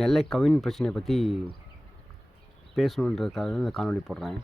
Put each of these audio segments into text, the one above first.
நெல்லை கவின் பிரச்சனையை பற்றி பேசணுன்றதுக்காக தான் இந்த காணொளி போடுறேன்.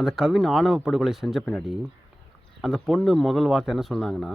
அந்த கவின் ஆணவ படுகொலை செஞ்ச பின்னாடி அந்த பொண்ணு முதல் வார்த்தை என்ன சொன்னாங்கன்னா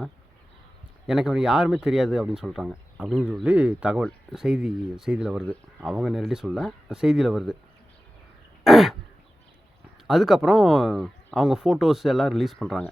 எனக்கு அவர் யாருமே தெரியாது அப்படின்னு சொல்கிறாங்க அப்படின்னு சொல்லி தகவல் செய்தி செய்தியில் வருது. அவங்க நேரடி சொல்ல செய்தியில் வருது. அதுக்கப்புறம் அவங்க ஃபோட்டோஸ் எல்லாம் ரிலீஸ் பண்ணுறாங்க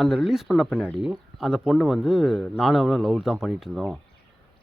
அந்த ரிலீஸ் பண்ண பின்னாடி அந்த பொண்ணு வந்து நானும் அவனும் லவ் தான் பண்ணிகிட்டு இருந்தோம்.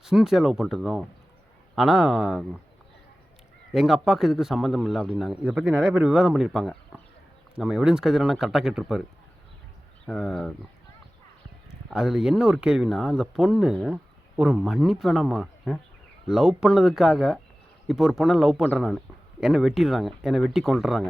சின்சியர் லவ் பண்ணிட்டு இருந்தோம். ஆனால் எங்கள் அப்பாவுக்கு இதுக்கு சம்மந்தம் இல்லை அப்படின்னாங்க. இதை பற்றி நிறைய பேர் விவாதம் பண்ணியிருப்பாங்க. நம்ம எவிடன்ஸ் கதிரான கரெக்டாக கேட்டிருப்பார். அதில் என்ன ஒரு கேள்வினா அந்த பொண்ணு ஒரு மன்னிப்பு வேணாமா? லவ் பண்ணதுக்காக இப்போ ஒரு பொண்ணை லவ் பண்ணுறேன் நான். என்னை வெட்டிடுறாங்க. என்னை வெட்டி கொண்டுறாங்க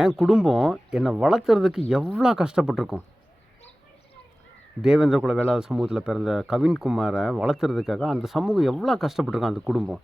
என் குடும்பம் என்னை வளர்த்துறதுக்கு எவ்வளோ கஷ்டப்பட்டிருக்கும். தேவேந்திர குல வேளாண் சமூகத்தில் பிறந்த கவின்குமாரை வளர்த்துறதுக்காக அந்த சமூகம் எவ்வளோ கஷ்டப்பட்டிருக்கும் அந்த குடும்பம்?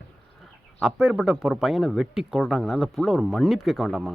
அப்பேற்பட்ட ஒரு பையனை வெட்டி கொள்கிறாங்கன்னா அந்த புள்ள ஒரு மன்னிப்பு கேட்க வேண்டாமா?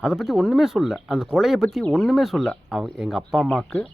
அதை பற்றி ஒன்றுமே சொல்ல அந்த கொலையை பற்றி ஒன்றுமே சொல்ல அவங்க எங்கள் அப்பா அம்மாவுக்கு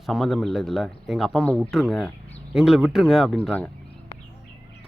சம்மந்தம் இல்லை இதில். எங்கள் அப்பா அம்மா விட்டுருங்க. எங்களை விட்டுருங்க அப்படின்றாங்க.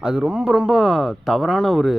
அது ரொம்ப ரொம்ப தவறான ஒரு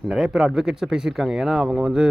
நிறைய பேர் அட்வொகேட்ஸை பேசியிருக்காங்க. ஏன்னா அவங்க வந்து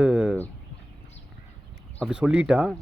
அப்படி சொல்லிட்டா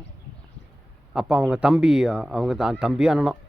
அப்போ அவங்க தம்பி அவங்க தான் தம்பி அண்ணனும்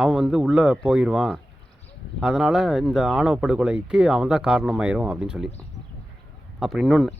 அவன் வந்து உள்ளே போயிடுவான் அதனால் இந்த ஆணவ படுகொலைக்கு அவன் தான் காரணமாயிரும் அப்படின்னு சொல்லி. அப்புறம் இன்னொன்று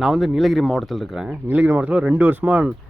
நான் வந்து நீலகிரி மாவட்டத்தில் இருக்கிறேன். நீலகிரி மாவட்டத்தில் ரெண்டு வருஷமாக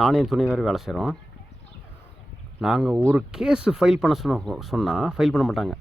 நானே என் துணைவர் வேலை செய்கிறோம் நாங்கள் ஒரு கேஸு ஃபைல் பண்ண சொன்ன சொன்னால் ஃபைல் பண்ண மாட்டாங்க.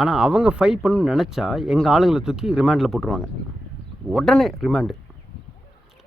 ஆனால் அவங்க ஃபைல் பண்ணணும்னு நினச்சா எங்கள் ஆளுங்களை தூக்கி ரிமாண்டில் போட்டுருவாங்க. உடனே ரிமாண்டு.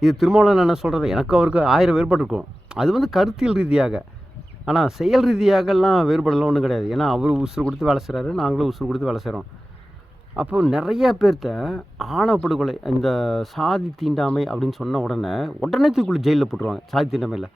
இது திருமாவளவன் என்ன சொல்கிறது எனக்கு அவருக்கு ஆயிரம் வேறுபாடு இருக்கும். அது வந்து கருத்தியல் ரீதியாக. ஆனால் செயல் ரீதியாகலாம் வேறுபாடெல்லாம் ஒன்றும் கிடையாது. ஏன்னா அவர் உசுறு கொடுத்து வேலை செய்கிறாரு நாங்களும் உசுறு கொடுத்து வேலை செய்கிறோம் அப்போ நிறைய பேர்த்த ஆணவப்படுகொலை இந்த சாதி தீண்டாமை அப்படின்னு சொன்ன உடனே உடனே தூக்குள்ள ஜெயிலில் போட்டுருவாங்க. சாதி தீண்டாமையில்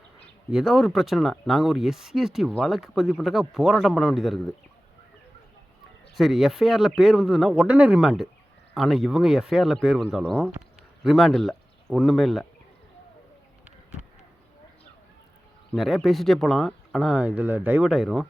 ஏதோ ஒரு பிரச்சனைனா நாங்கள் ஒரு எஸ்சி எஸ்டி வழக்கு பதிவு பண்ணுறக்கா போராட்டம் பண்ண வேண்டியதாக இருக்குது. சரி எஃப்ஐஆரில் பேர் வந்ததுன்னா உடனே ரிமாண்டு ஆனால் இவங்க எஃப்ஐஆரில் பேர் வந்தாலும் ரிமாண்ட் இல்லை. ஒன்றுமே இல்லை. நிறையா பேசிகிட்டே போகலாம் ஆனால் இதில் டைவர்ட் ஆயிரும்.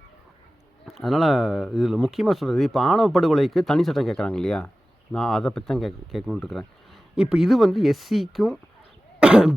அதனால் இதில் முக்கியமாக சொல்கிறது இப்போ ஆணவ படுகொலைக்கு தனி சட்டம் கேட்குறாங்க இல்லையா? நான் அதை பற்றி தான் கேட்க கேட்கணுன்ட்டு இருக்கிறேன். இப்போ இது வந்து எஸ்சிக்கும்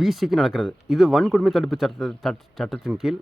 பிசிக்கும் நடக்கிறது. இது வன்கொடுமை தடுப்பு சட்ட சட்டத்தின் கீழ்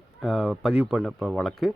பதிவு பண்ண வழக்கு.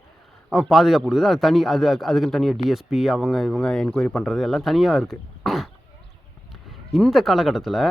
அவன் பாதுகாப்பு கொடுக்குது. அது தனி அது அதுக்குன்னு தனியாக டிஎஸ்பி அவங்க இவங்க என்கொயரி பண்ணுறது எல்லாம் தனியாக இருக்குது இந்த காலகட்டத்தில்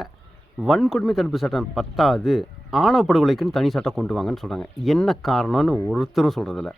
வன்கொடுமை தடுப்பு சட்டம் பத்தாது ஆணவ படுகொலைக்குன்னு தனி சட்டம் கொண்டு வாங்கன்னு சொல்கிறாங்க என்ன காரணம்னு ஒருத்தரும் சொல்கிறதில்ல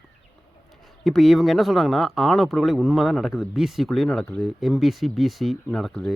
இப்போ இவங்க என்ன சொல்கிறாங்கன்னா ஆணவ படுகொலை உண்மை தான் நடக்குது. பிசிக்குள்ளேயும் நடக்குது. எம்பிசி பிசி நடக்குது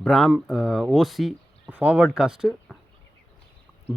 பிராம் ஓசி ஃபார்வர்ட் காஸ்ட்டு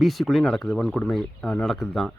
பிசிக்குள்ளேயும் நடக்குது. வன்கொடுமை நடக்குது தான்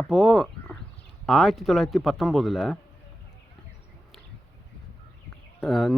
அப்போது ஆயிரத்தி தொள்ளாயிரத்தி பத்தொம்போதில்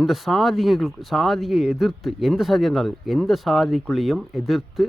இந்த சாதிகள் சாதியை எதிர்த்து எந்த சாதியாக இருந்தாலும் எந்த சாதிக்குள்ளேயும் எதிர்த்து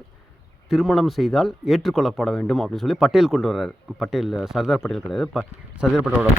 திருமணம் செய்தால் ஏற்றுக்கொள்ளப்பட வேண்டும் அப்படின்னு சொல்லி பட்டேல் கொண்டு வர்றார். பட்டேல் சர்தார் பட்டேல் கிடையாது. ப சர்தார் பட்டேலோட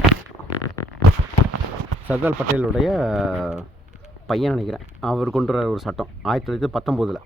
சர்தார் பட்டேலுடைய பையன் நினைக்கிறேன். அவர் கொண்டு வர்ற ஒரு சட்டம் ஆயிரத்தி தொள்ளாயிரத்தி பத்தொம்போதில்.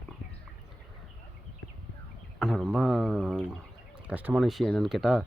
ஆனால் ரொம்ப கஷ்டமான விஷயம் என்னென்னு கேட்டால்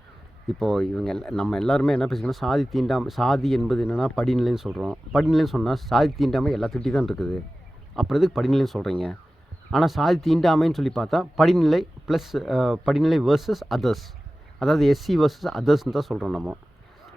இப்போது இவங்க எல்லா நம்ம எல்லாருமே என்ன பேசிக்கணும் சாதி தீண்டாமை சாதி என்பது என்னென்னா படிநிலைன்னு சொல்கிறோம் படிநிலைன்னு சொன்னால் சாதி தீண்டாமை எல்லாத்துக்கிட்டே தான் இருக்குது. அப்புறம் எதுக்கு படிநிலைன்னு சொல்கிறீங்க ஆனால் சாதி தீண்டாமைன்னு சொல்லி பார்த்தா படிநிலை ப்ளஸ் படிநிலை வேர்சஸ் அதர்ஸ் அதாவது எஸ்சி வேர்சஸ் அதர்ஸ்னு தான் சொல்கிறோம் நம்ம.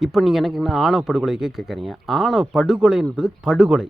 இப்போ நீங்கள் எனக்கு என்ன ஆணவ படுகொலைக்கே கேட்குறீங்க. ஆணவ படுகொலை என்பது படுகொலை.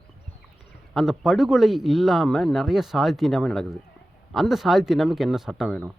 அந்த படுகொலை இல்லாமல் நிறைய சாதி தீண்டாமை நடக்குது. அந்த சாதி தீண்டாமைக்கு என்ன சட்டம் வேணும்?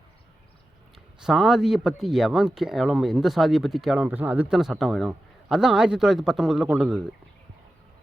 சாதியை பற்றி எவன் கேவலம் எந்த சாதியை பற்றி கேவலம் பேசணும் அதுக்கு தானே சட்டம் வேணும். அதுதான் ஆயிரத்தி தொள்ளாயிரத்தி பத்தொம்போதில் கொண்டு வந்தது.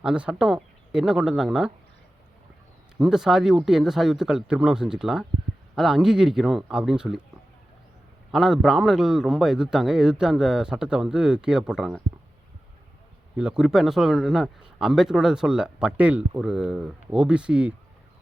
அந்த சட்டம் என்ன கொண்டு வந்தாங்கன்னா இந்த சாதியை விட்டு எந்த சாதியை விட்டு கல் திருமணம் செஞ்சுக்கலாம். அதை அங்கீகரிக்கணும் அப்படின்னு சொல்லி. ஆனால் அது பிராமணர்கள் ரொம்ப எதிர்த்தாங்க. எதிர்த்து அந்த சட்டத்தை வந்து கீழே போடுறாங்க இதில் குறிப்பாக என்ன சொல்ல வேண்டும்னா அம்பேத்கரோட சொல்ல பட்டேல் ஒரு ஓபிசி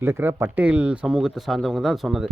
இருக்கிற பட்டேல் சமூகத்தை சார்ந்தவங்க தான் சொன்னது.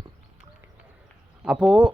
அப்போது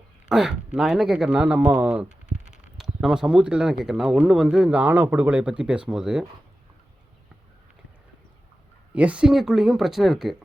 நான் என்ன கேட்குறேன்னா நம்ம நம்ம சமூகத்துக்கு என்ன கேட்குறேன்னா ஒன்று வந்து இந்த ஆணவ படுகொலையை பற்றி பேசும்போது எஸ்சிங்கக்குள்ளேயும் பிரச்சனை இருக்குது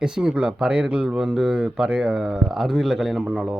எஸ்சிங்கக்குள்ளே பறையர்கள் வந்து பறைய அருந்தில் கல்யாணம் பண்ணாலோ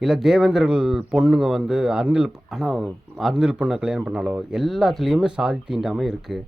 இல்லை தேவேந்திரர்கள் பொண்ணுங்க வந்து அருந்தில் ஆனால் அருந்தில் பொண்ணை கல்யாணம் பண்ணாலோ எல்லாத்துலேயுமே சாதி தீண்டாமல் இருக்குது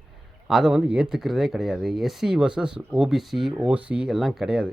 அதை வந்து ஏற்றுக்கிறதே கிடையாது. எஸ்சி வர்சஸ் ஓபிசி ஓசி எல்லாம் கிடையாது.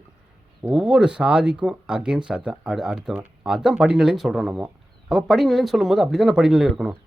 ஒவ்வொரு சாதிக்கும் அகெயின்ஸ்ட் அதான் அடு அடுத்தவன். அதான் படிநிலைன்னு சொல்கிறோம் நம்ம. அப்போ படிநிலைன்னு சொல்லும்போது அப்படி தானே படிநிலை இருக்கணும்?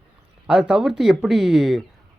அதை தவிர்த்து எப்படி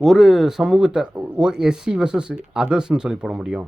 ஒரு சமூகத்தை ஓ எஸ்சி வர்சஸ் அதர்ஸ்ன்னு சொல்லி போட முடியும்?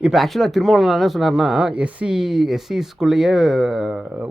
இப்போ ஆக்சுவலாக திருமாவளவன் என்ன சொன்னார்னா எஸ்சி எஸ்சிஸ்குள்ளேயே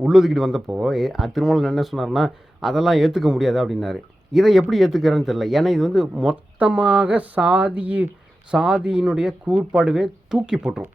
உள்ளொதுக்கீடு வந்தப்போ திருமாவளவன் என்ன சொன்னார்னா அதெல்லாம் ஏற்றுக்க முடியாது அப்படின்னாரு. இதை எப்படி ஏற்றுக்கிறேன்னு தெரில ஏன்னா இது வந்து மொத்தமாக சாதி சாதியினுடைய கூட்பாடுவே தூக்கி போட்டுரும்.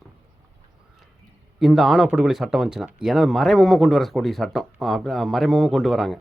இந்த ஆணவ படுகொலை சட்டம் வந்துச்சுன்னா ஏன்னா மறைமுகமாக கொண்டு வரக்கூடிய சட்டம். அப்படி மறைமுகமாக கொண்டு வராங்க.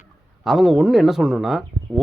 அவங்க ஒன்று என்ன சொல்லணும்னா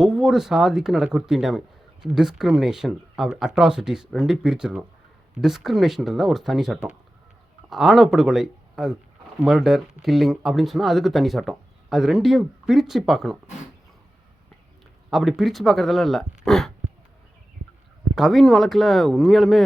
ஒவ்வொரு சாதிக்கும் நடக்கிற தீண்டாமை டிஸ்கிரிமினேஷன் அட்ராசிட்டிஸ் ரெண்டையும் பிரிச்சிடணும். டிஸ்கிரிமினேஷன் இருந்தால் ஒரு தனி சட்டம். ஆணவ படுகொலை அது மர்டர் கில்லிங் அப்படின்னு சொன்னால் அதுக்கு தனி சட்டம். அது ரெண்டையும் பிரித்து பார்க்கணும். அப்படி பிரித்து பார்க்குறதெல்லாம் இல்லை. கவின் வழக்கில் உண்மையாலுமே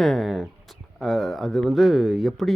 அது வந்து எப்படி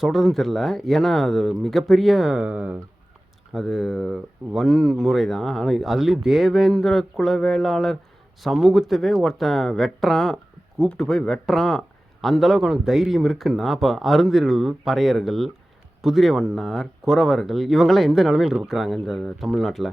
சொல்கிறதுன்னு தெரில ஏன்னா அது மிகப்பெரிய அது வன்முறை தான். ஆனால் அதுலேயும் தேவேந்திர குலவேளாளர் சமூகத்தவே ஒருத்தன் வெட்டுறான் கூப்பிட்டு போய் வெட்டுறான். அந்தளவுக்கு உனக்கு தைரியம் இருக்குன்னா அப்போ அருந்திர்கள் பறையர்கள் குதிரை வண்ணார் குறவர்கள் இவங்கெல்லாம் எந்த நிலமையில் இருக்கிறாங்க இந்த தமிழ்நாட்டில்?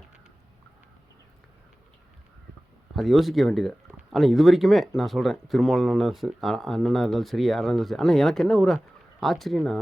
அது யோசிக்க வேண்டியது. ஆனால் இது வரைக்குமே நான் சொல்கிறேன் திருமாவளவன் அண்ணன் அண்ணனாக இருந்தாலும் சரி யாராக இருந்தாலும் சரி. ஆனால் எனக்கு என்ன ஒரு ஆச்சரியன்னா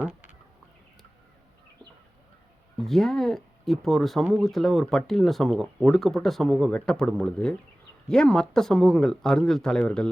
ஏன் இப்போ ஒரு சமூகத்தில் ஒரு பட்டியலின சமூகம் ஒடுக்கப்பட்ட சமூகம் வெட்டப்படும் பொழுது ஏன் மற்ற சமூகங்கள் அருந்தில் தலைவர்கள்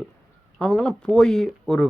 அவங்கெல்லாம் போய் ஒரு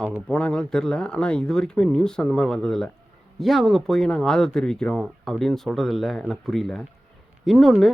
அவங்க போனாங்களான்னு தெரில ஆனால் இது வரைக்குமே நியூஸ் அந்த மாதிரி வந்ததில்லை. ஏன் அவங்க போய் நாங்கள் ஆதரவு தெரிவிக்கிறோம் அப்படின்னு சொல்கிறதில்ல எனக்கு புரியல. இன்னொன்று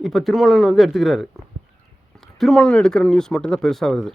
இப்போ திருமலன் வந்து எடுத்துக்கிறாரு. திருமலன் எடுக்கிற நியூஸ் மட்டும்தான் பெருசாக வருது.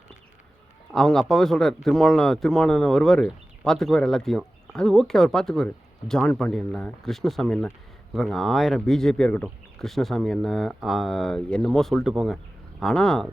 அவங்க அப்பாவே சொல்கிறார் திருமலன் திருமாவளவன் வருவார் பார்த்துக்குவார் எல்லாத்தையும். அது ஓகே அவர் பார்த்துக்குவார். ஜான் பாண்டியன் என்ன? கிருஷ்ணசாமி என்ன? பாருங்க ஆயிரம் பிஜேபியாக இருக்கட்டும். கிருஷ்ணசாமி என்ன? என்னமோ சொல்லிட்டு போங்க. ஆனால்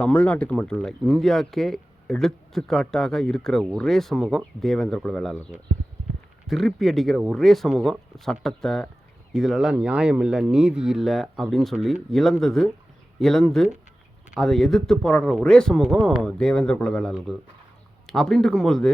தமிழ்நாட்டுக்கு மட்டும் இல்லை இந்தியாவுக்கே எடுத்துக்காட்டாக இருக்கிற ஒரே சமூகம் தேவேந்திர குல வேளாளர்கள். திருப்பி அடிக்கிற ஒரே சமூகம் சட்டத்தை இதிலெல்லாம் நியாயம் இல்லை நீதி இல்லை அப்படின்னு சொல்லி இழந்தது இழந்து அதை எதிர்த்து போராடுற ஒரே சமூகம் தேவேந்திர குல வேளாளர்கள். அப்படின்ட்டு இருக்கும்பொழுது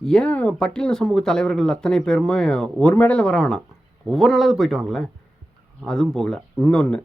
ஏன் பட்டியலின சமூக தலைவர்கள் அத்தனை பேருமே ஒரு மேடையில் வர வேணாம்? ஒவ்வொரு நாளாவது போயிட்டு வாங்களேன் அதுவும் போகல. இன்னொன்று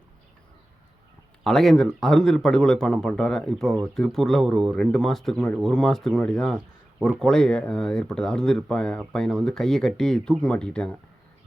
அழகேந்திரன் அருந்தில் படுகொலை பணம் பண்ணுறாரு இப்போ திருப்பூரில் ஒரு ரெண்டு மாதத்துக்கு முன்னாடி ஒரு மாதத்துக்கு முன்னாடி தான் ஒரு கொலை ஏற்பட்டது. அருந்தில் ப பையனை வந்து கையை கட்டி தூக்கு மாட்டிக்கிட்டாங்க.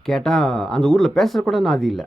கேட்டால் அந்த ஊரில் பேசுகிற கூட நாதி இல்லை.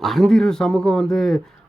அருந்தீர் சமூகம் வந்து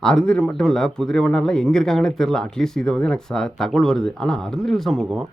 அருந்திரி மட்டும் இல்லை புதிரை வண்ணாரெலாம் எங்கே இருக்காங்கன்னே தெரில அட்லீஸ்ட் இதை வந்து எனக்கு ச தகவல் வருது. ஆனால் அருந்திரில் சமூகம்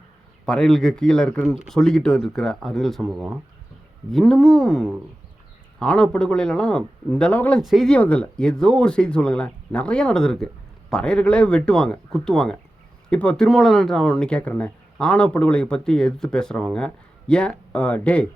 பறையலுக்கு கீழே இருக்கிறன்னு சொல்லிக்கிட்டு இருக்கிற அருந்தில் சமூகம் இன்னமும் ஆணவ படுகொலையிலலாம் இந்த அளவுக்குலாம் செய்தியே வந்ததில்லை. ஏதோ ஒரு செய்தி சொல்லுங்களேன். நிறைய நடந்திருக்கு. பறையர்களே வெட்டுவாங்க குத்துவாங்க. இப்போ திருமூலன் நான் ஒன்று கேட்குறேன்னே ஆணவ படுகொலையை பற்றி எதிர்த்து பேசுகிறவங்க ஏன் டே டேய்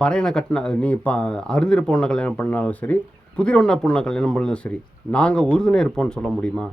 பறையனை கட்டின நீ பா அருந்திர பொண்ணை கல்யாணம் பண்ணாலும் சரி புதிர ஒன்றா பொண்ணை கல்யாணம் பண்ணாலும் சரி நாங்கள் உறுதுணை இருப்போம்னு சொல்ல முடியுமா?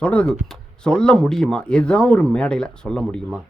சொல்கிறதுக்கு சொல்ல முடியுமா? ஏதாவது ஒரு மேடையில் சொல்ல முடியுமா?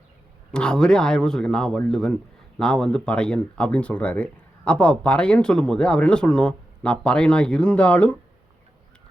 அவரே ஆயிரம் சொல்லி நான் வள்ளுவன் நான் வந்து பறையன் அப்படின்னு சொல்கிறாரு அப்போ பறையன் சொல்லும்போது அவர் என்ன சொல்லணும்? நான் பறையனாக இருந்தாலும்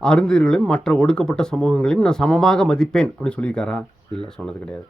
அருந்தீர்களையும் மற்ற ஒடுக்கப்பட்ட சமூகங்களையும் நான் சமமாக மதிப்பேன் அப்படின்னு சொல்லியிருக்காரா? இல்லை சொன்னது கிடையாது.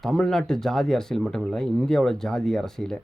தமிழ்நாட்டு ஜாதி அரசியல் மட்டும் இல்லை இந்தியாவோட ஜாதி அரசியல்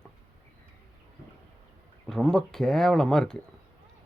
ரொம்ப கேவலமாக இருக்குது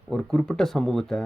ஒரு குறிப்பிட்ட சமூகத்தை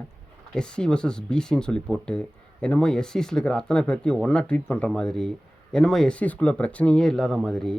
எஸ்சி வர்சஸ் பிசின்னு சொல்லி போட்டு என்னமோ எஸ்சிஸில் இருக்கிற அத்தனை பேர்த்தையும் ஒன்றா ட்ரீட் பண்ணுற மாதிரி என்னமோ எஸ்சிஸ்குள்ளே பிரச்சனையே இல்லாத மாதிரி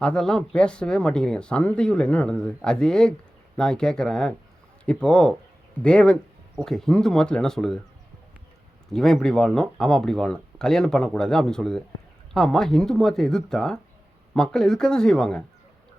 அதெல்லாம் பேசவே மாட்டேங்கிறீங்க. சந்தையூரில் என்ன நடந்தது? அதே நான் கேட்குறேன் இப்போது தேவன் ஓகே ஹிந்து மதத்தில் என்ன சொல்லுது? இவன் இப்படி வாழணும் அவன் அப்படி வாழணும். கல்யாணம் பண்ணக்கூடாது அப்படின்னு சொல்லுது. ஆமாம் ஹிந்து மதத்தை எதிர்த்தா மக்கள் எதிர்க்க தான் செய்வாங்க?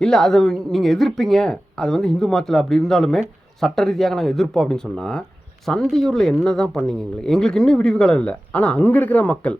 இல்லை அதை நீங்கள் எதிர்ப்பீங்க. அது வந்து ஹிந்து மதத்தில் அப்படி இருந்தாலுமே சட்ட ரீதியாக நாங்கள் எதிர்ப்போம் அப்படின்னு சொன்னால் சந்தையூரில் என்ன தான் பண்ணீங்க எங்களுக்கு எங்களுக்கு இன்னும் விடிவு காலம் இல்லை. ஆனால் அங்கே இருக்கிற மக்கள்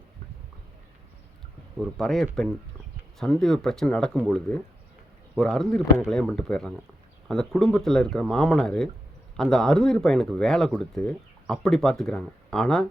ஒரு பறைய பெண் சந்தையூர் பிரச்சனை நடக்கும் பொழுது ஒரு அருந்தீர் பையனை கல்யாணம் பண்ணிட்டு போயிடுறாங்க. அந்த குடும்பத்தில் இருக்கிற மாமனார் அந்த அருந்தீர் பையனுக்கு வேலை கொடுத்து அப்படி பார்த்துக்கிறாங்க. ஆனால்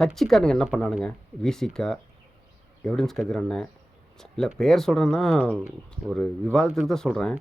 கட்சிக்காரங்க என்ன பண்ணானுங்க? விசிகா எவிடன்ஸ் கதிரண்ணன் இல்லை பேர் சொல்கிறேன்னா ஒரு விவாதத்துக்கு தான் சொல்கிறேன்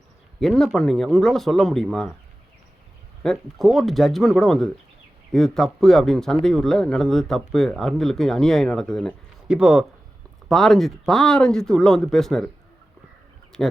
என்ன பண்ணீங்க? உங்களால் சொல்ல முடியுமா? கோர்ட் ஜட்ஜ்மெண்ட் கூட வந்தது. இது தப்பு அப்படின்னு. சந்தையூரில் நடந்தது தப்பு. அருந்தலுக்கு அநியாயம் நடக்குதுன்னு. இப்போது பாரஞ்சித் பாரஞ்சித் உள்ளே வந்து பேசினார்.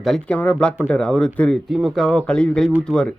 தலித் கேமரா பிளாக் பண்ணிட்டார். அவர் திரு திமுகவை கழுவி கழுவி ஊற்றுவார்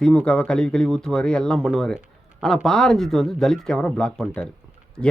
திமுகவை கழுவி கழுவி ஊற்றுவார் எல்லாம் பண்ணுவார். ஆனால் பாரஞ்சித் வந்து தலித் கேமரா பிளாக் பண்ணிட்டார்.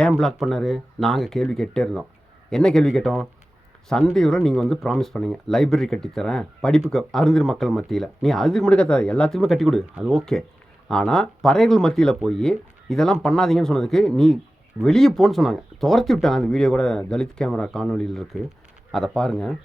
ஏன் பிளாக் பண்ணார்? நாங்கள் கேள்வி கேட்டே இருந்தோம். என்ன கேள்வி கேட்டோம்? சந்தையூரில் நீங்கள் வந்து ப்ராமிஸ் பண்ணீங்க. லைப்ரரி கட்டித்தரேன். படிப்புக்கு அருந்திரு மக்கள் மத்தியில். நீ அருந்திரு மட்டும் கத்தாது எல்லாத்துக்குமே கட்டி கொடு அது ஓகே ஆனால் பறையர்கள் மத்தியில் போய் இதெல்லாம் பண்ணாதீங்கன்னு சொன்னதுக்கு நீ வெளியே போன்னு சொன்னாங்க. துரத்தி விட்டாங்க. அந்த வீடியோ கூட தலித் கேமரா காணொலியில் இருக்குது அதை பாருங்கள்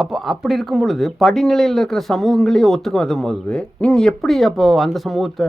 அப்போ அப்படி இருக்கும் பொழுது படிநிலையில் இருக்கிற சமூகங்களையே ஒத்துக்க வரும்போது நீங்கள் எப்படி அப்போ அந்த சமூகத்தை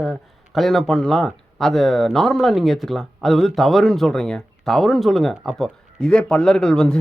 கல்யாணம் பண்ணலாம்? அதை நார்மலாக நீங்கள் ஏற்றுக்கலாம் அது வந்து தவறுன்னு சொல்கிறீங்க தவறுன்னு சொல்லுங்கள் அப்போ இதே பல்லர்கள் வந்து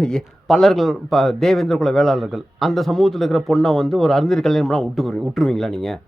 பல்லர்கள் இப்போ தேவேந்திர குல வேளாளர்கள் அந்த சமூகத்தில் இருக்கிற பொண்ணை வந்து ஒரு அறிஞர் கல்யாணம் பண்ணால் விட்டுக்குறீங்க விட்டுருவீங்களா நீங்கள்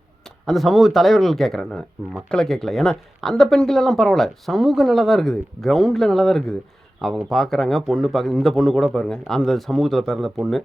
அந்த சமூக தலைவர்கள் கேட்குறேன் நான். மக்களை கேட்கல. ஏன்னா அந்த பெண்கள் எல்லாம் பரவாயில்ல. சமூகம் நல்லா தான் இருக்குது. கிரவுண்டில் நல்லா தான் இருக்குது. அவங்க பார்க்குறாங்க பொண்ணு பார்க்க இந்த பொண்ணு கூட பாருங்கள் அந்த சமூகத்தில் பிறந்த பொண்ணு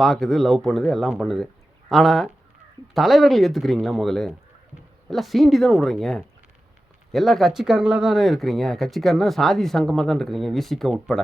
பார்க்குது லவ் பண்ணுது எல்லாம் பண்ணுது. ஆனால் தலைவர்கள் ஏற்றுக்கிறீங்களா முதல்ல? எல்லாம் சீண்டி தானே விட்றீங்க? எல்லா கட்சிக்காரங்களாக தானே இருக்கிறீங்க? கட்சிக்காரனா சாதி சங்கமாக தான் இருக்கிறீங்க விசிக்க உட்பட.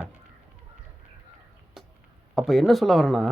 அப்போ என்ன சொல்ல வரேன்னா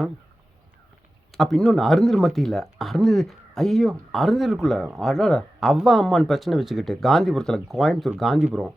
அப்போ இன்னொன்று அருந்தர் மத்தியில் அருந்தது ஐயோ அருந்தருக்குள்ள அடட அவ்வா அம்மான்னு பிரச்சனை வச்சுக்கிட்டு காந்திபுரத்தில் கோயம்புத்தூர் காந்திபுரம்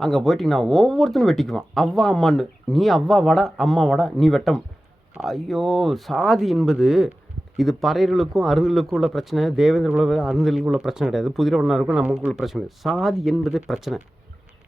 அங்கே போயிட்டீங்கன்னா ஒவ்வொருத்தனும் வெட்டிக்குவான். அவ்வா அம்மான்னு நீ அவ்வா வடா அம்மா வடா நீ வெட்டம். ஐயோ சாதி என்பது இது பறையர்களுக்கும் அருந்தலுக்கும் உள்ள பிரச்சனை தேவேந்திரகுல அருந்தலுக்கும் உள்ள பிரச்சனை கிடையாது. புதிரவண்ணாருக்கும் நமக்குள்ள பிரச்சனை சாதி என்பதே பிரச்சனை.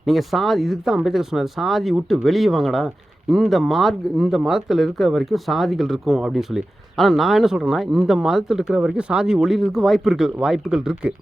நீங்கள் சாதி இதுக்கு தான் அம்பேத்கர் சொன்னார் சாதி விட்டு வெளியே வாங்கடா. இந்த மார்க் இந்த மதத்தில் இருக்கிற வரைக்கும் சாதிகள் இருக்கும் அப்படின்னு சொல்லி. ஆனால் நான் என்ன சொல்கிறேன்னா இந்த மதத்தில் இருக்கிற வரைக்கும் சாதி ஒளிகிறதுக்கு வாய்ப்பு இருக்கு வாய்ப்புகள் இருக்குது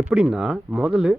எப்படின்னா முதல்ல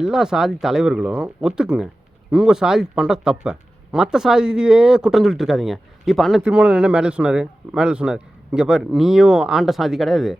எல்லா சாதி தலைவர்களும் ஒத்துக்குங்க. உங்கள் சாதி பண்ணுற தப்பை. மற்ற சாதியே குற்றம் சொல்லிட்டு இருக்காதிங்க. இப்போ அண்ணன் திருமணம் என்ன மேலே சொன்னார்? மேலே சொன்னார் இங்கே பார் நீயும் ஆண்ட சாதி கிடையாது.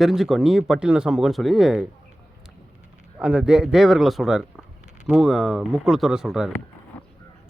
தெரிஞ்சுக்கோ நீயும் பட்டியலின சமூகம்னு சொல்லி அந்த தே தேவர்களை சொல்கிறார் மு முக்குளத்தோட சொல்கிறாரு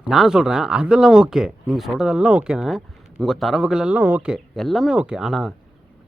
நான் சொல்கிறேன் அதெல்லாம் ஓகே. நீங்கள் சொல்கிறதெல்லாம் ஓகேண்ணே உங்கள் தரவுகள் எல்லாம் ஓகே. எல்லாமே ஓகே. ஆனால்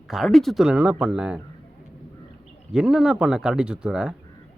கரடி சுத்தூரில் என்னென்ன பண்ண? என்னென்ன பண்ண கரடி சுத்தூரை?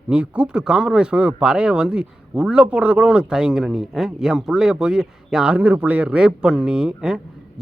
நீ கூப்பிட்டு காம்ப்ரமைஸ் பண்ணி ஒரு பறையை வந்து உள்ளே போடுறது கூட உனக்கு தயங்கின நீ என் பிள்ளைய போய் என் அறிஞர் பிள்ளைய ரேப் பண்ணி ஆ?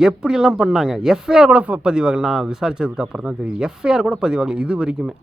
எப்படியெல்லாம் பண்ணாங்க? எஃப்ஐஆர் கூட ப- பதிவாகல. நான் விசாரித்ததுக்கு அப்புறம் தான் தெரியுது. எஃப்ஐஆர் கூட பதிவாகல. இது வரைக்குமே.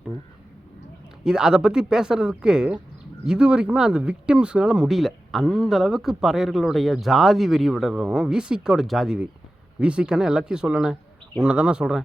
இது அதை பற்றி பேசுகிறதுக்கு இது வரைக்குமே அந்த விக்டிம்ஸ்னால முடியல. அந்த அளவுக்கு பறையர்களுடைய ஜாதி வெறி விடவும் விசிக்கோட ஜாதி வெறி. விசிக்கான எல்லாத்தையும் சொல்லணேன் உன்னை தான் நான் சொல்கிறேன்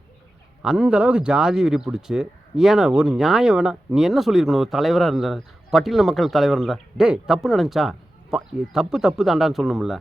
அந்த அளவுக்கு ஜாதி வெறி பிடிச்சி ஏன்னா ஒரு நியாயம் வேணாம் நீ என்ன சொல்லியிருக்கணும்? ஒரு தலைவராக இருந்த பட்டியல மக்கள் தலைவர் இருந்தா. டேய் தப்பு நடந்துச்சா? ப- தப்பு தப்பு தாண்டான்னு சொல்லணும்ல.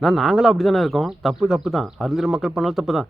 நான் நாங்களும் அப்படி தானே இருக்கோம். தப்பு தப்பு தான் அருந்திர மக்கள் பண்ணாலும் தப்பு தான்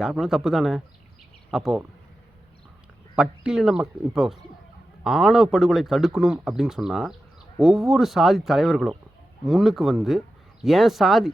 யார் பண்ணாலும் தப்பு தானே அப்போது பட்டியலின மக் இப்போ ஆணவ படுகொலை தடுக்கணும் அப்படின்னு சொன்னால் ஒவ்வொரு சாதி தலைவர்களும் முன்னுக்கு வந்து ஏன் சாதி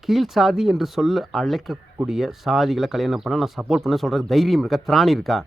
கீழ் சாதி என்று சொல்ல அழைக்கக்கூடிய சாதிகளை கல்யாணம் பண்ண நான் சப்போர்ட் பண்ண சொல்கிற தைரியம் இருக்கா? திராணி இருக்கா?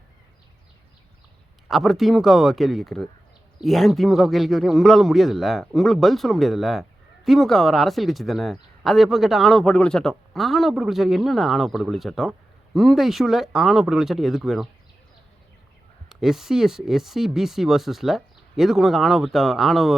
அப்புறம் திமுகவை கேள்வி கேட்குறது. ஏன் திமுக கேள்வி கேட்குறீங்க? உங்களால் முடியாதுல்ல. உங்களுக்கு பதில் சொல்ல முடியாதுல்ல. திமுக வர அரசியல் கட்சி தானே? அது எப்போ கேட்டால் ஆணவ படுகொலை சட்டம். ஆணவ படுகொலை சட்டம் என்னென்ன ஆணவ படுகொலை சட்டம்? இந்த இஷ்யூவில் ஆணவ படுகொலை சட்டம் எதுக்கு வேணும்? எஸ்சி எஸ் எஸ்சி பிசி வர்சஸில் எதுக்கு உனக்கு ஆணவ ஆணவ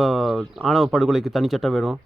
ஆணவ படுகொலைக்கு தனிச்சட்டம் வேணும்?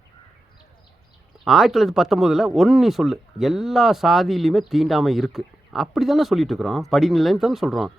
ஆயிரத்தி தொள்ளாயிரத்தி பத்தொம்போதில் ஒன்று நீ சொல்லு. எல்லா சாதியிலையுமே தீண்டாமல் இருக்குது அப்படி தானே சொல்லிட்டு இருக்கிறோம். படிநிலைன்னு தானே சொல்கிறோம்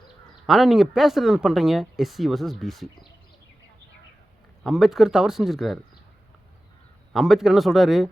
ஆனால் நீங்கள் பேசுகிறது என்ன பண்ணுறீங்க எஸ்சி வர்சஸ் பிசி அம்பேத்கர் தவறு செஞ்சுருக்கிறாரு. அம்பேத்கர் என்ன சொல்கிறாரு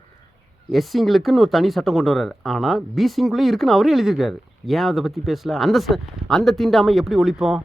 எஸ்சிங்களுக்குன்னு ஒரு தனி சட்டம் கொண்டு வர்றாரு. ஆனால் பிசிங்குள்ளே இருக்குன்னு அவரே எழுதியிருக்காரு. ஏன் அதை பற்றி பேசல? அந்த ச- அந்த தீண்டாமை எப்படி ஒழிப்போம்?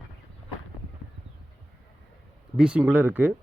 பிசிங்குள்ளே இருக்குது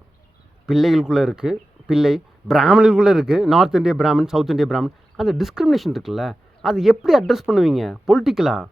பிள்ளைகளுக்குள்ளே இருக்குது பிள்ளை பிராமணர்களுக்குள்ளே இருக்குது north India Brahmin south India Brahmin அந்த டிஸ்கிரிமினேஷன் இருக்குல்ல அது எப்படி அட்ரஸ் பண்ணுவீங்க? பொலிட்டிக்கலா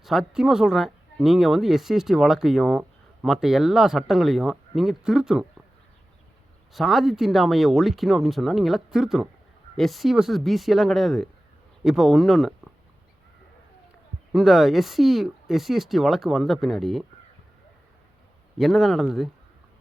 சத்தியமாக சொல்கிறேன் நீங்கள் வந்து எஸ்சிஎஸ்டி வழக்கையும் மற்ற எல்லா சட்டங்களையும் நீங்கள் திருத்தணும். சாதி தீண்டாமையை ஒழிக்கணும் அப்படின்னு சொன்னால் நீங்கள் எல்லாம் திருத்தணும். எஸ்சி வர்சஸ் பிசியெல்லாம் கிடையாது. இப்போ இன்னொன்று இந்த எஸ்சி எஸ்சி எஸ்டி வழக்கு வந்த பின்னாடி என்னதான் நடந்தது?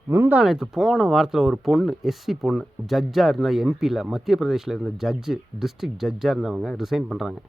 முந்தா நேற்று போன வாரத்தில் ஒரு பொண்ணு எஸ்சி பொண்ணு ஜட்ஜாக இருந்த எம்பியில் மத்திய பிரதேசில் இருந்த ஜட்ஜு டிஸ்ட்ரிக்ட் ஜட்ஜாக இருந்தவங்க ரிசைன் பண்ணுறாங்க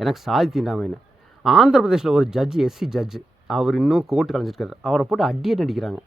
எனக்கு சாதி தீண்டாமைன்னு. ஆந்திர பிரதேசில் ஒரு ஜட்ஜு எஸ்சி ஜட்ஜு அவர் இன்னும் கோர்ட்டு கலைஞ்சிருக்காரு அவரை போட்டு அடியே நடிக்கிறாங்க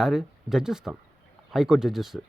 யார்? ஜட்ஜஸ் தான். High court judges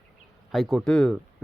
high court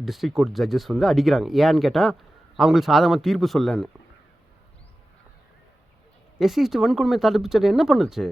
district court judges வந்து அடிக்கிறாங்க. ஏன்னு கேட்டால் அவங்களுக்கு சாதகமாக தீர்ப்பு சொல்லன்னு எஸ்சிஸ்டி வன்கொடுமை தடுப்பு சட்டம் என்ன பண்ணுச்சு?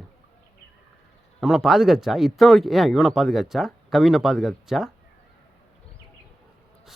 நம்மளை பாதுகாச்சா? இத்தனை வரைக்கும் ஏன் இவனை பாதுகாச்சா? கவினை பாதுகாச்சா?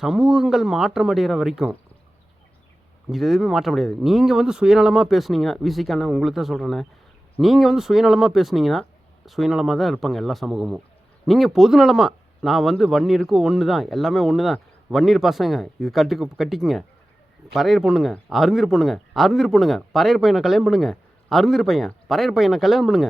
சமூகங்கள் மாற்றம் அடைகிற வரைக்கும் இது எதுவுமே மாற்ற முடியாது நீங்கள் வந்து சுயநலமாக பேசுனீங்கன்னா விசிக்கான உங்களுக்கு தான் சொல்கிறேன்னே நீங்கள் வந்து சுயநலமாக பேசுனீங்கன்னா சுயநலமாக தான் இருப்பாங்க எல்லா சமூகமும். நீங்கள் பொதுநலமாக நான் வந்து வன்னியருக்கு ஒன்று தான் எல்லாமே ஒன்று தான் வன்னியர் பசங்க இது கட்டுக்கு கட்டிக்குங்க. பறையர் பொண்ணுங்க அருந்திரு பொண்ணுங்க அருந்திரு பொண்ணுங்க பறையர் பையனை கல்யாணம் பண்ணுங்க. அருந்திர் பையன் பறையர் பையனை கல்யாணம் பண்ணுங்க.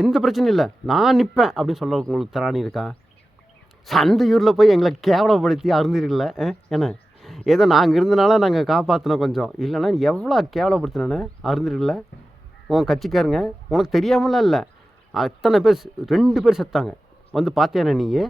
எந்த பிரச்சனையும் இல்லை. நான் நிற்பேன் அப்படின்னு சொல்ல உங்களுக்கு திராணி இருக்கா? சந்தையூரில் போய் எங்களை கேவலப்படுத்தி அருந்திருக்கல என்ன? ஏதோ நாங்கள் இருந்தனால நாங்கள் காப்பாற்றினோம் கொஞ்சம். இல்லைன்னா எவ்வளோ கேவலப்படுத்தினேன்னு அருந்திருக்கல? உன் கட்சிக்காருங்க உனக்கு தெரியாமலாம் இல்லை. அத்தனை பேர் ரெண்டு பேர் செத்தாங்க. வந்து பார்த்தியானே நீயே?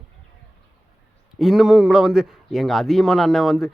இன்னமும் உங்களை வந்து எங்கள் அதிகமான அண்ணன் வந்து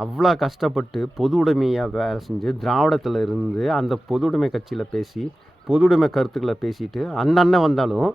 அவ்வளோ கஷ்டப்பட்டு பொது உடைமையாக வேலை செஞ்சு திராவிடத்தில் இருந்து அந்த பொது உடைமை கட்சியில் பேசி பொது உடைமை கருத்துக்களை பேசிட்டு அந்த அண்ணன் வந்தாலும்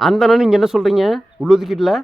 அந்த அண்ணன் நீங்கள் என்ன சொல்கிறீங்க உள்ளொதுக்கீட்டில்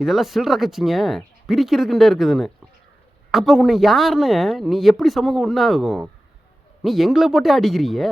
இதெல்லாம் சில்லற கட்சிங்க. பிரிக்கிறதுக்குண்டே இருக்குதுன்னு. அப்போ உன்னை யாருன்னு நீ எப்படி சமூகம் ஒன்றாகும் நீ எங்களை போட்டே அடிக்கிறியே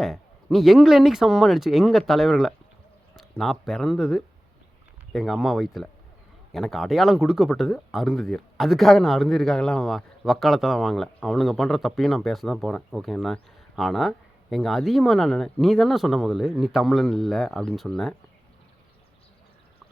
நீ எங்களை என்னைக்கு சமமாக நடிச்சு எங்கள் தலைவர்களை? நான் பிறந்தது எங்கள் அம்மா வயிற்றில் எனக்கு அடையாளம் கொடுக்கப்பட்டது அருந்ததியர். அதுக்காக நான் அருந்ததியருக்காகலாம் வ தான் வாங்கலை. அவனுங்க பண்ணுற தப்பையும் நான் பேச தான் போகிறேன் ஓகேண்ணா ஆனால் எங்கள் அதிகமாக நான் நினை- நீ தானே சொன்ன முதல்ல நீ தமிழன் இல்லை அப்படின்னு சொன்னேன்.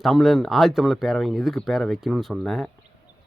தமிழன் ஆதித்தமிழர் பேரவை எதுக்கு பேரை வைக்கணும்னு சொன்னேன்.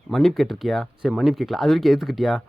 மன்னிப்பு கேட்டிருக்கியா? சரி மன்னிப்பு கேட்கல. அது வரைக்கும் எதுக்கிட்டியா?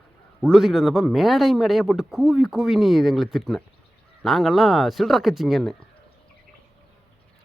உள்ளதுக்கிட்ட வந்தப்போ மேடை மேடையாக போட்டு கூவி கூவி நீ எங்களை திட்டின. நாங்கள்லாம் சில்லற கட்சிங்கன்னு.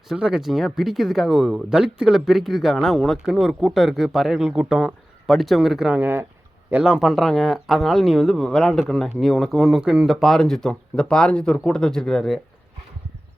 சில்லற கட்சிங்க பிரிக்கிறதுக்காக தலித்துகளை பிரிக்கிறதுக்காகனா உனக்குன்னு ஒரு கூட்டம் இருக்குது பறையர்கள் கூட்டம் படித்தவங்க இருக்கிறாங்க எல்லாம் பண்ணுறாங்க அதனால் நீ வந்து விளாண்டுருக்கண்ண நீ உனக்கு உனக்கு இந்த பாரஞ்சித்தம். இந்த பாரஞ்சித்தம் ஒரு கூட்டத்தை வச்சுருக்கிறாரு.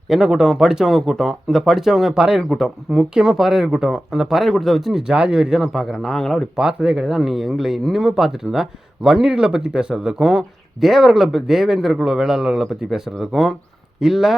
என்ன கூட்டம்? படித்தவங்க கூட்டம். இந்த படித்தவங்க பறையர் கூட்டம். முக்கியமாக பறையர் கூட்டம். அந்த பறையர் கூட்டத்தை வச்சு நீ ஜாதி வரி தான் நான் பார்க்குறேன். நாங்களாம் அப்படி பார்த்ததே கிடையாது. நீ எங்களை இன்னுமே பார்த்துட்டு இருந்தா வன்னியர்களை பற்றி பேசுகிறதுக்கும் தேவர்களை ப- தேவேந்திர குல வேளாளர்களை பற்றி பேசுகிறதுக்கும் இல்லை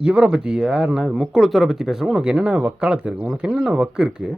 இவரை பற்றி யாருன்னா முக்குளத்தூரை பற்றி பேசுகிறோம் உனக்கு என்னென்ன வக்காலத்து இருக்குது உனக்கு என்னென்ன வக்கு இருக்குது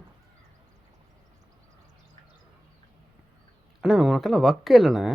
அண்ணா உனக்கெல்லாம் வக்கு இல்லைண்ணே.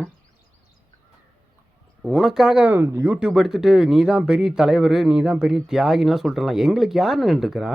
உனக்காக யூடியூப் எடுத்துகிட்டு நீ தான் பெரிய தலைவர் நீ தான் பெரிய தியாகின்லாம் சொல்கிறலாம் எங்களுக்கு யார் நின்றுக்கிறா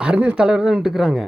அறிஞர் தலைவர் தான் நின்றுக்கிறாங்க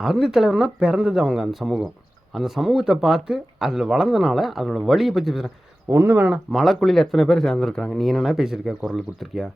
அறிஞர் தலைவர்னால் பிறந்தது அவங்க அந்த சமூகம். அந்த சமூகத்தை பார்த்து அதில் வளர்ந்தனால அதோட வழியை பற்றி பேசுகிறேன் ஒன்று வேணாம் மலைக்குழியில் எத்தனை பேர் சேர்ந்துருக்குறாங்க? நீ என்னென்ன பேசியிருக்கியா குரல் கொடுத்துருக்கியா?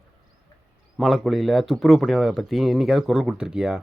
மலைக்குழியில் துப்புரவு பணியாளரை பற்றி என்றைக்காவது குரல் கொடுத்துருக்கியா?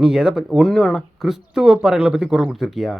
நீ எதை பற்றி ஒன்று வேணாம் கிறிஸ்துவ பறவைகளை பற்றி குரல் கொடுத்துருக்கியா?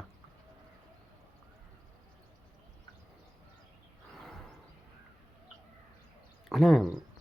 அண்ணா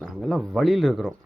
நாங்கள்லாம் வழியில் இருக்கிறோம்.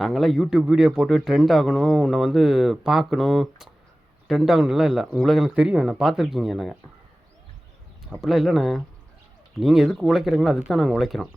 நாங்கள்லாம் யூடியூப் வீடியோ போட்டு ட்ரெண்ட் ஆகணும் உன்னை வந்து பார்க்கணும். ட்ரெண்ட் ஆகணும்லாம் இல்லை. உங்களுக்கு எனக்கு தெரியும். என்ன பார்த்துருக்கீங்க என்னங்க அப்படிலாம் இல்லைண்ணே. நீங்கள் எதுக்கு உழைக்கிறீங்களோ அதுக்கு தான் நாங்கள் உழைக்கிறோம்.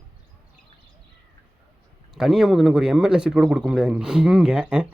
கனியமுதனுக்கு ஒரு எம்எல்ஏ சீட் கூட கொடுக்க முடியாது. நீங்கள்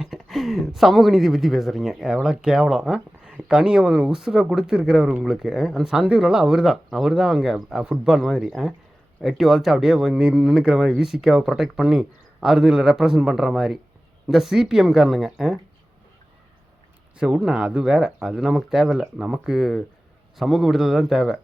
சமூக நீதி பற்றி பேசுகிறீங்க எவ்வளோ கேவலம் ஆ? கனியமுதன் உசுரை கொடுத்துருக்கிறவர் உங்களுக்கு அந்த சந்தையிலலாம் அவர் தான் அவர் தான் அங்கே ஃபுட்பால் மாதிரி ஆ? எட்டி வளைச்சு அப்படியே நின்றுக்கிற மாதிரி விசிக்காவை ப்ரொடெக்ட் பண்ணி அறுதிகளை ரெப்ரசன்ட் பண்ணுற மாதிரி. இந்த சிபிஎம் காரணங்க ஆ? சரி விடுண்ணா அது வேறு. அது நமக்கு தேவையில்லை. நமக்கு சமூக விடுதலை தான் தேவை.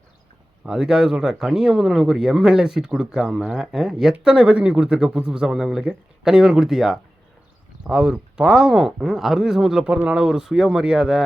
அதுக்காக சொல்கிறேன் கனியமுதனுக்கு ஒரு எம்எல்ஏ சீட் கொடுக்காம எத்தனை பேருக்கு நீ கொடுத்துருக்க புதுசு புதுசாக வந்தவங்களுக்கு? கனியவன் கொடுத்தியா? அவர் பாவம் அருந்தி சமூகத்தில் பிறந்தனால ஒரு சுயமரியாதை.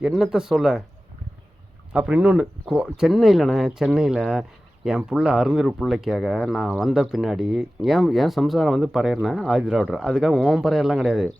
என்னத்தை சொல்ல? அப்புறம் இன்னொன்று கோ சென்னையிலண்ணே சென்னையில் என் பிள்ளை அருந்திரு பிள்ளைக்காக நான் வந்த பின்னாடி ஏன் என் சம்சாரம் வந்து பறையர்னேன் ஆதி திராவிடர் அதுக்காக ஓம் பறையர்லாம் கிடையாது.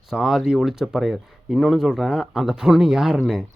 சாதி ஒழிச்ச பறையர். இன்னொன்று சொல்கிறேன் அந்த பொண்ணு யாருன்னு?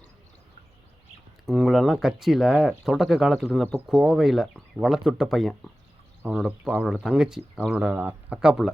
உங்களெல்லாம் கட்சியில் தொடக்க காலத்தில் இருந்தப்போ கோவையில் வளர்த்துட்ட பையன். அவனோட அவனோட தங்கச்சி அவனோட அக்கா புள்ள.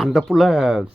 அந்த புள்ள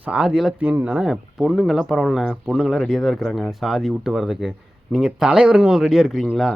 சாதியெல்லாம் தீண்டானே பொண்ணுங்கெல்லாம் பரவாயில்லண்ணே பொண்ணுங்கள்லாம் ரெடியாக தான் இருக்கிறாங்க சாதி விட்டு வர்றதுக்கு. நீங்கள் தலைவருங்க ரெடியாக இருக்கிறீங்களா?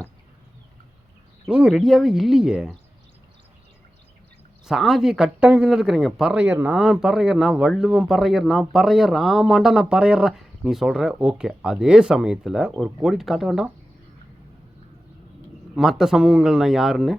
நீங்கள் ரெடியாகவே இல்லையே. சாதிய கட்டமைப்பில் இருக்கிறீங்க. பறையர் நான் பறையர் நான் வள்ளுவம் பறையர் நான் பறையர் ஆமாண்டா நான் பறையறேன் நீ சொல்கிற ஓகே. அதே சமயத்தில் ஒரு கோடிட்டு காட்ட வேண்டாம். மற்ற சமூகங்கள் நான் யாருன்னு?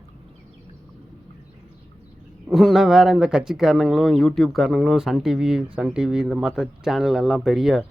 இன்னும் வேறு இந்த கட்சிக்காரனுங்களும் யூடியூப்காரனுங்களும் சன் டிவி சன் டிவி இந்த மற்ற சேனல் எல்லாம் பெரிய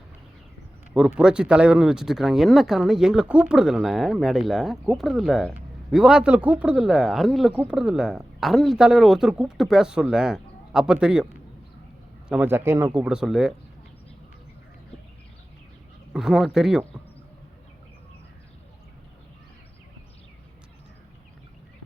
ஒரு புரட்சி தலைவர்னு வச்சுட்டு இருக்கிறாங்க என்ன காரணம் எங்களை கூப்பிட்றதில்லண்ணே மேடையில். கூப்பிட்றதில்ல. விவாதத்தில் கூப்பிட்றதில்ல. அறிஞரில் கூப்பிட்றதில்ல. அறிஞர் தலைவர் ஒருத்தர் கூப்பிட்டு பேச சொல்ல அப்போ தெரியும். நம்ம ஜக்கையண்ணா கூப்பிட சொல்லு. உனக்கு தெரியும்.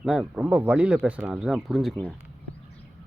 நான் ரொம்ப வழியில் பேசுகிறேன் அதுதான் புரிஞ்சுக்குங்க.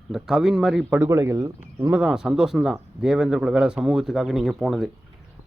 இந்த கவின் மாதிரி படுகொலைகள் உண்மைதான் சந்தோஷம்தான். தேவேந்திர குல வேலை சமூகத்துக்காக நீங்கள் போனது.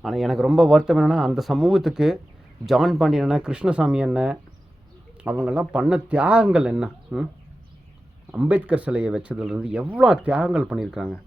ஆனால் எனக்கு ரொம்ப வருத்தம் என்னென்னா அந்த சமூகத்துக்கு ஜான் பாண்டியன் என்ன கிருஷ்ணசாமி என்ன அவங்கெல்லாம் பண்ண தியாகங்கள் என்ன? ம்? அம்பேத்கர் சிலையை வச்சதுலேருந்து எவ்வளோ தியாகங்கள் பண்ணியிருக்காங்க?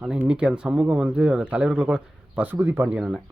ஆனால் இன்றைக்கி அந்த சமூகம் வந்து அந்த தலைவர்கள் கூட பசுபதி பாண்டியன் அண்ணன்.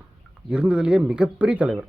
இருந்ததுலேயே மிகப்பெரிய தலைவர்.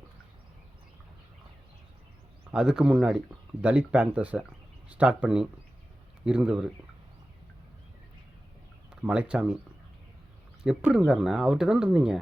அதுக்கு முன்னாடி தலித் பேந்தஸை ஸ்டார்ட் பண்ணி இருந்தவர் மலைச்சாமி. எப்படி இருந்தாருன்னா அவர்கிட்ட தான் இருந்தீங்க?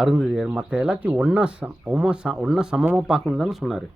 அருந்ததியர் மற்ற எல்லாத்தையும் ஒன்றா சம் ஒன்றா ச ஒன்றா சமமாக பார்க்கணும் தானே சொன்னார்.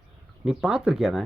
நீ பார்த்துருக்கியானே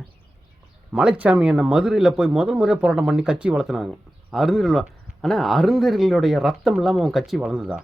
மலைச்சாமி என்ன மதுரையில் போய் முதல் முறையாக போராட்டம் பண்ணி கட்சி வளர்த்துனாங்க. அருந்ததியர் ஆனால் அருந்தர்களுடைய ரத்தம் இல்லாமல் அவன் கட்சி வளர்ந்ததா?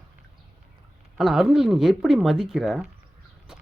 ஆனால் அருந்தில் நீ எப்படி மதிக்கிற?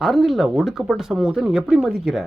அருந்தில் ஒடுக்கப்பட்ட சமூகத்தை நீ எப்படி மதிக்கிற?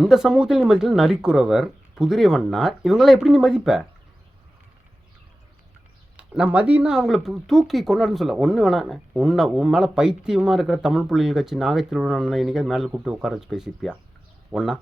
இந்த சமூகத்தில் நீ மதிக்கல நரிக்குறவர் புதிரைவண்ணார் இவங்களாம் எப்படி நீ மதிப்ப? நான் மதினா அவங்கள தூக்கி கொண்டாடுன்னு சொல்ல. ஒன்று வேணாம். உன்னை உன் மேலே பைத்தியமாக இருக்கிற தமிழ் புள்ளிகள் கட்சி நாகத்திருவண்ணன் இன்னைக்கு மேலே கூப்பிட்டு உட்கார வச்சு பேசியிருப்பியா? ஒன்றா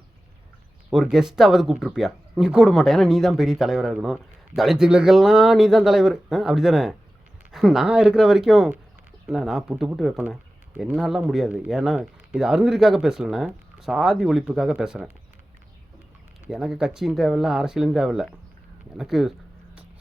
ஒரு கெஸ்ட்டாவது கூப்பிட்ருப்பியா நீ கூட மாட்டேன் ஏன்னா நீ தான் பெரிய தலைவராக இருக்கணும். தலித்துகளுக்கெல்லாம் நீ தான் தலைவர். அப்படி தானே நான் இருக்கிற வரைக்கும் என்ன நான் புட்டு புட்டு வைப்பேனே. என்னாலாம் முடியாது. ஏன்னா இது அருந்திற்காக பேசலைண்ணே. சாதி ஒழிப்புக்காக பேசுகிறேன் எனக்கு கட்சியும் தேவையில்ல அரசியலும் தேவையில்லை. எனக்கு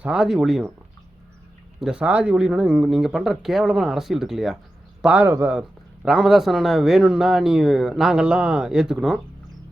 சாதி ஒழியணும். இந்த சாதி ஒழியணும்னா நீங்கள் பண்ணுற கேவலமான அரசியல் இருக்கு இல்லையா? பா ராமதாசன் வேணும்னா நீ நாங்கள்லாம் ஏற்றுக்கணும்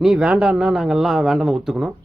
நீ வேண்டான்னா நாங்கள்லாம் வேண்டாம்னு ஒத்துக்கணும்.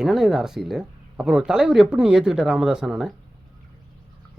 என்னென்ன இது அரசியல்? அப்புறம் ஒரு தலைவர் எப்படி நீ ஏற்றுக்கிட்ட ராமதாசன் அண்ணன்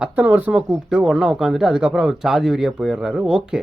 அத்தனை வருஷமாக கூப்பிட்டு ஒன்றா உட்காந்துட்டு அதுக்கப்புறம் அவர் சாதி வரியாக போயிடுறாரு. ஓகே.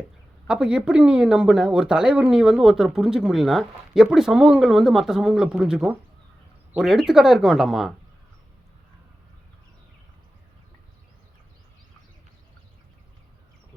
அப்போ எப்படி நீ நம்பின? ஒரு தலைவர் நீ வந்து ஒருத்தரை புரிஞ்சிக்க முடியலனா எப்படி சமூகங்கள் வந்து மற்ற சமூகங்களை புரிஞ்சுக்கும்? ஒரு எடுத்துக்காட்டாக இருக்க வேண்டாமா?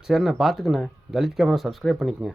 சரிண்ணே பார்த்துக்கண்ணே. தலித் கேமரா சப்ஸ்கிரைப் பண்ணிக்கங்க.